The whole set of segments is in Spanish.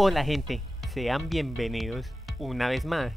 Hola gente, sean bienvenidos una vez más.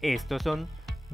Estos son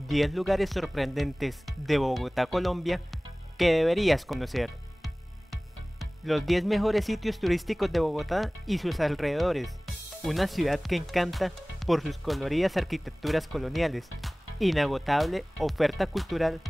10 lugares sorprendentes de Bogotá, Colombia que deberías conocer. Los 10 mejores sitios turísticos de Bogotá y sus alrededores. Una ciudad que encanta por sus coloridas arquitecturas coloniales, inagotable oferta cultural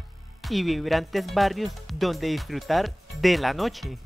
y vibrantes barrios donde disfrutar de la noche.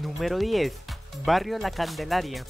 Número 10. Barrio La Candelaria.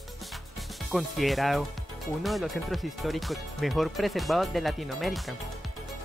Considerado uno de los centros históricos mejor preservados de Latinoamérica.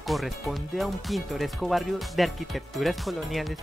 Corresponde a un pintoresco barrio de arquitecturas coloniales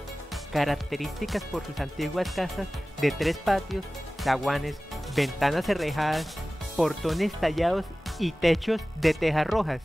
características por sus antiguas casas de tres patios, zaguanes, ventanas enrejadas, portones tallados y techos de tejas rojas.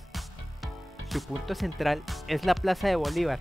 Su punto central es la Plaza de Bolívar,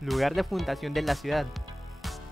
lugar de fundación de la ciudad,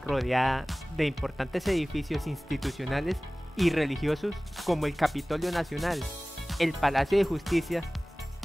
rodeada de importantes edificios institucionales y religiosos como el Capitolio Nacional, el Palacio de Justicia,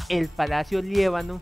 el Palacio Liébano,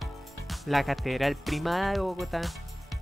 la Catedral Primada de Bogotá,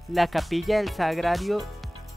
la Capilla del Sagrario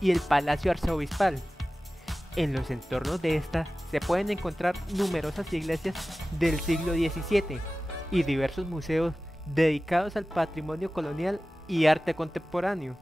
y el Palacio Arzobispal. En los entornos de esta se pueden encontrar numerosas iglesias del siglo XVII y diversos museos dedicados al patrimonio colonial y arte contemporáneo.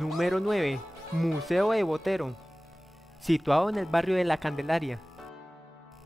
Número 9. Museo de Botero. Situado en el barrio de La Candelaria.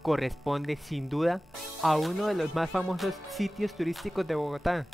Corresponde sin duda a uno de los más famosos sitios turísticos de Bogotá,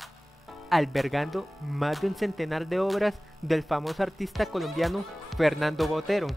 albergando más de un centenar de obras del famoso artista colombiano Fernando Botero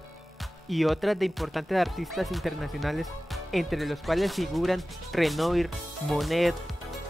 y otras de importantes artistas internacionales, entre los cuales figuran Renoir, Monet,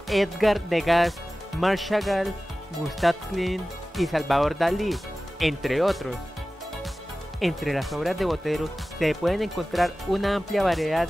Edgar Degas, Marc Chagall, Gustave Klein y Salvador Dalí, entre otros. Entre las obras de Botero se pueden encontrar una amplia variedad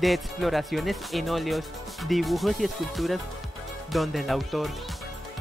de exploraciones en óleos, dibujos y esculturas donde el autor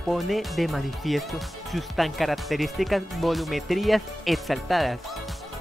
pone de manifiesto sus tan características volumetrías exaltadas.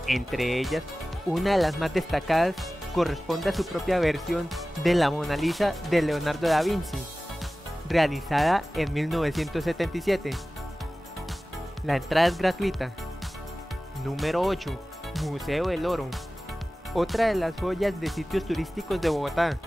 Entre ellas, una de las más destacadas corresponde a su propia versión de la Mona Lisa de Leonardo da Vinci, realizada en 1977. La entrada es gratuita. Número 8. Museo del Oro. Otra de las joyas de sitios turísticos de Bogotá,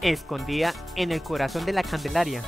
escondida en el corazón de la Candelaria,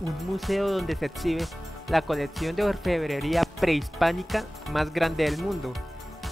un museo donde se exhibe la colección de orfebrería prehispánica más grande del mundo,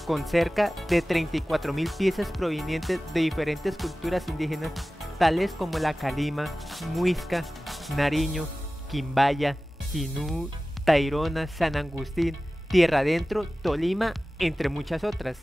con cerca de 34.000 piezas provenientes de diferentes culturas indígenas, tales como la Calima, Muisca, Nariño, Quimbaya, Sinú, Tairona, San Agustín, Tierra Adentro, Tolima, entre muchas otras.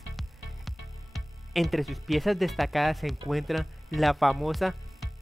Entre sus piezas destacadas se encuentra la famosa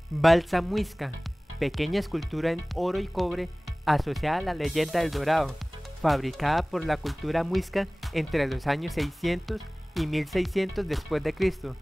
Balsa Muisca, pequeña escultura en oro y cobre asociada a la leyenda del Dorado, fabricada por la cultura muisca entre los años 600 y 1600 después de Cristo.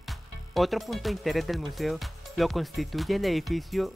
Otro punto de interés del museo lo constituye el edificio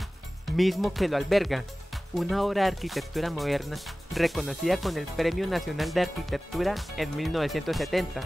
mismo que lo alberga, una obra de arquitectura moderna reconocida con el Premio Nacional de Arquitectura en 1970.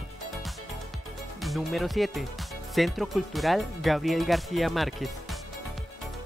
Número 7. Centro Cultural Gabriel García Márquez.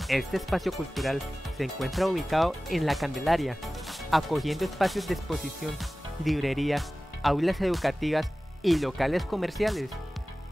Este espacio cultural se encuentra ubicado en La Candelaria, acogiendo espacios de exposición, librerías, aulas educativas y locales comerciales.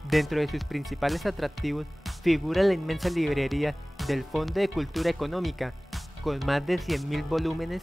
Dentro de sus principales atractivos figura la inmensa librería del Fondo de Cultura Económica, con más de 100.000 volúmenes,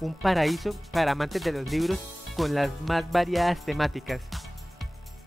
un paraíso para amantes de los libros con las más variadas temáticas.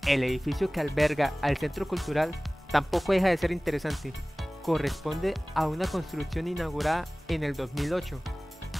El edificio que alberga al centro cultural tampoco deja de ser interesante. Corresponde a una construcción inaugurada en el 2008,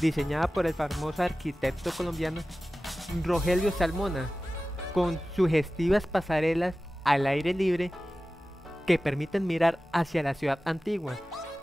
diseñada por el famoso arquitecto colombiano Rogelio Salmona, con sugestivas pasarelas al aire libre que permiten mirar hacia la ciudad antigua,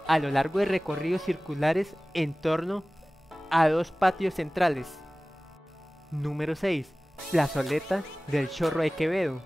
a lo largo de recorridos circulares en torno a dos patios centrales. Número 6. Plazoleta del Chorro de Quevedo.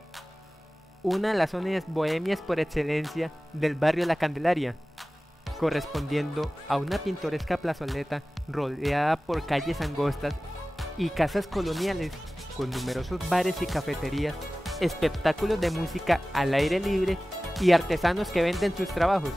Una de las zonas bohemias por excelencia del barrio La Candelaria, correspondiendo a una pintoresca plazoleta rodeada por calles angostas y casas coloniales con numerosos bares y cafeterías, espectáculos de música al aire libre y artesanos que venden sus trabajos.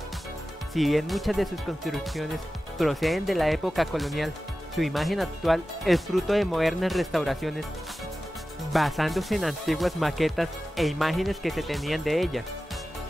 Si bien muchas de sus construcciones proceden de la época colonial, su imagen actual es fruto de modernas restauraciones basándose en antiguas maquetas e imágenes que se tenían de ella.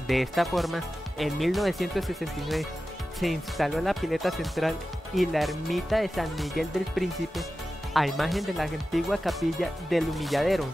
De esta forma, en 1969 se instaló la pileta central y la ermita de San Miguel del Príncipe a imagen de la antigua capilla del Humilladero,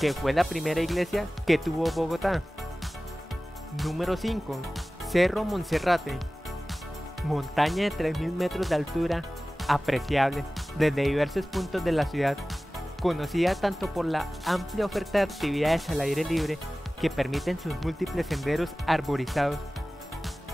que fue la primera iglesia que tuvo Bogotá. Número 5. Cerro Monserrate. Montaña de 3.000 metros de altura, apreciable desde diversos puntos de la ciudad, conocida tanto por la amplia oferta de actividades al aire libre que permiten sus múltiples senderos arborizados,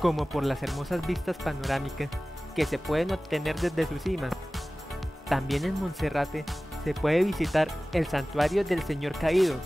como por las hermosas vistas panorámicas que se pueden obtener desde su cima. También en Monserrate se puede visitar el santuario del Señor Caído,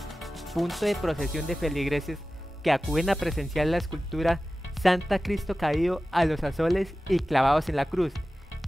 punto de procesión de feligreses que acuden a presenciar la escultura Santa Cristo Caído a los azoles y clavados en la cruz,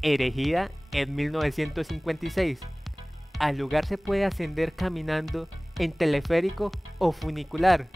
erigida en 1956. Al lugar se puede ascender caminando en teleférico o funicular.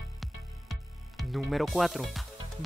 Número 4.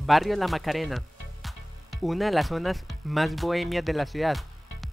Barrio La Macarena. Una de las zonas más bohemias de la ciudad,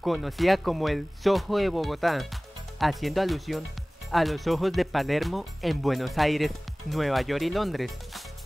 conocida como el Soho de Bogotá, haciendo alusión a los ojos de Palermo en Buenos Aires, Nueva York y Londres,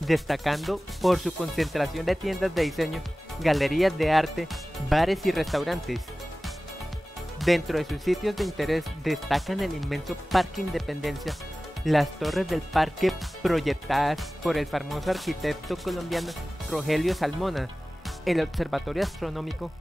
destacando por su concentración de tiendas de diseño, galerías de arte, bares y restaurantes. Dentro de sus sitios de interés destacan el inmenso Parque Independencia, las torres del parque proyectadas por el famoso arquitecto colombiano Rogelio Salmona, el Observatorio Astronómico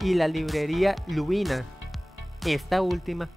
y la librería Lubina. Esta última,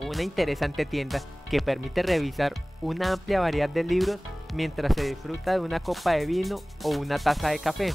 una interesante tienda que permite revisar una amplia variedad de libros mientras se disfruta de una copa de vino o una taza de café.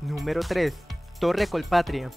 Número 3. Torre Colpatria.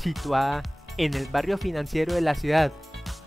Situada en el barrio financiero de la ciudad,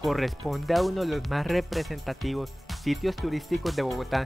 corresponde a uno de los más representativos sitios turísticos de Bogotá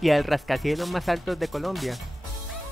y al rascacielos más altos de Colombia,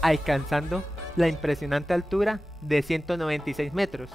alcanzando la impresionante altura de 196 metros.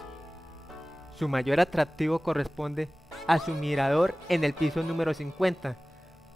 Su mayor atractivo corresponde a su mirador en el piso número 50,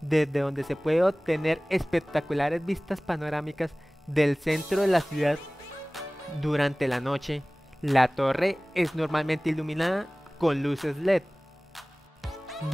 desde donde se puede obtener espectaculares vistas panorámicas del centro de la ciudad durante la noche. La torre es normalmente iluminada con luces LED.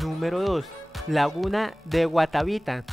Número 2. Laguna de Guatavita.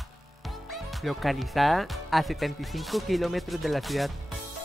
Localizada a 75 kilómetros de la ciudad,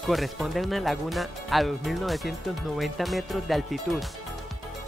corresponde a una laguna a 2.990 metros de altitud,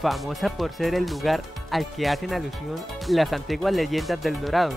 famosa por ser el lugar al que hacen alusión las antiguas leyendas del Dorado,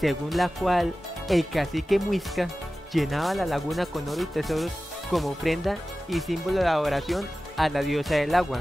según la cual el cacique Muisca llenaba la laguna con oro y tesoros como ofrenda y símbolo de adoración a la diosa del agua.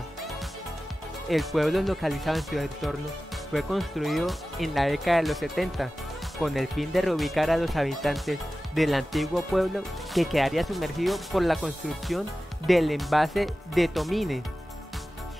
El pueblo localizado en su entorno fue construido en la década de los 70 con el fin de reubicar a los habitantes del antiguo pueblo que quedaría sumergido por la construcción del envase de Tomine.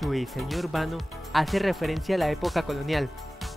Su diseño urbano hace referencia a la época colonial,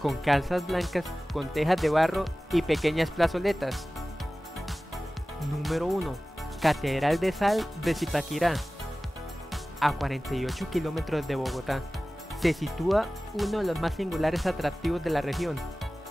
con casas blancas con tejas de barro y pequeñas plazoletas. Número 1. Catedral de Sal de Zipaquirá. A 48 kilómetros de Bogotá, se sitúa uno de los más singulares atractivos de la región,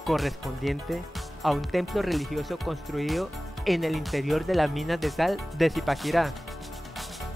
correspondiente a un templo religioso construido en el interior de las minas de sal de Zipaquirá.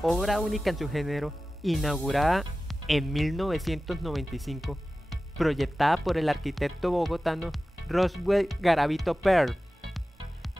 Obra única en su género, inaugurada en 1995, proyectada por el arquitecto bogotano Roswell Garavito Pearl.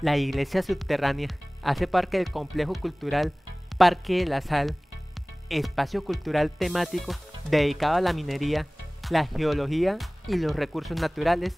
La iglesia subterránea hace parte del complejo cultural Parque de la Sal, espacio cultural temático dedicado a la minería, la geología y los recursos naturales,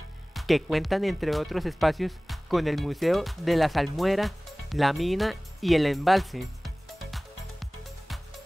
que cuentan entre otros espacios con el Museo de la Salmuera, la mina y el embalse.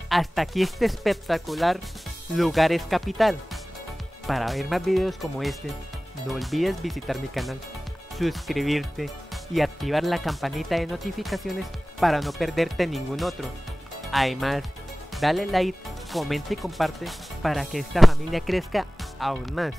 Hasta aquí este espectacular Lugares Capital. Para ver más videos como este, no olvides visitar mi canal, suscribirte y activar la campanita de notificaciones para no perderte ningún otro. Además, dale like, comenta y comparte para que esta familia crezca aún más.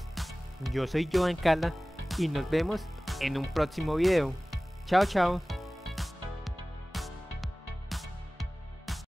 Yo soy Joan Cala y nos vemos en un próximo video. Chao chao.